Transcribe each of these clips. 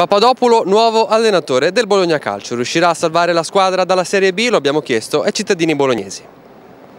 Papadopulo, nuovo allenatore del Bologna Calcio, riuscirà a salvare la squadra dalla Serie B? Lo abbiamo chiesto ai cittadini bolognesi.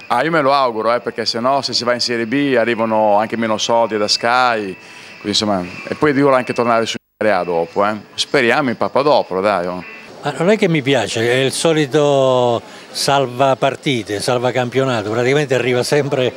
Ah, io me lo auguro, eh, perché se no se si va in Serie B arrivano anche meno soldi da Sky, quindi, insomma, e poi dico anche tornare su Serie A dopo. Eh. Speriamo in Papadopolo, dai. Oh. Ma non è che mi piace, è il solito salva partite, salva campionato, praticamente arriva sempre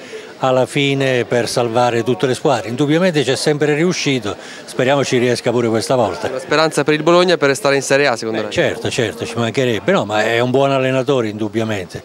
alla fine per salvare tutte le squadre. Indubbiamente c'è sempre riuscito, speriamo ci riesca pure questa volta. La speranza per il Bologna per restare in Serie A secondo Beh, lei? certo, certo, ci mancherebbe, no, ma è un buon allenatore indubbiamente.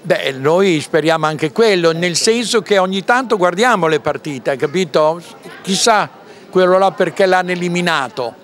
Beh, noi speriamo anche quello, nel senso che ogni tanto guardiamo le partite, capito? Chissà quello là perché l'hanno eliminato.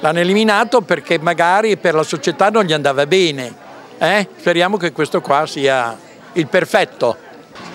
L'hanno eliminato perché magari per la società non gli andava bene. Eh? Speriamo che questo qua sia il perfetto.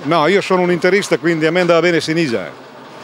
No, io sono un interista, quindi a me andava bene Sinisa.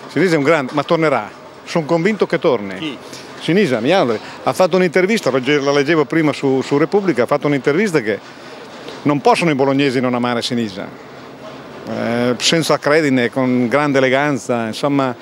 Sinisa è un grande, ma tornerà. Sono convinto che torni. Chi? Sinisa, mi ha, ha fatto un'intervista, la leggevo prima su, su Repubblica, ha fatto un'intervista che non possono i bolognesi non amare Sinisa. Eh, senza credine, con grande eleganza, insomma,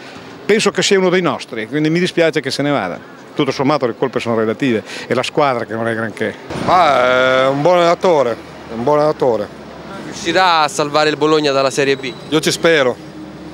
penso che sia uno dei nostri, quindi mi dispiace che se ne vada. Tutto sommato le colpe sono relative, è la squadra che non è granché. Ah, è un buon allenatore, è un buon allenatore. Riuscirà a salvare il Bologna dalla Serie B? Io ci spero.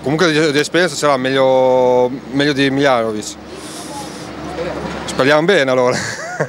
Comunque di, di esperienza sarà meglio, meglio di Miljanovic. Speriamo bene allora.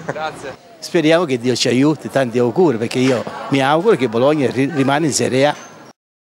Grazie. Speriamo che Dio ci aiuti, tanti auguri, perché io mi auguro che Bologna rimane in Serie A.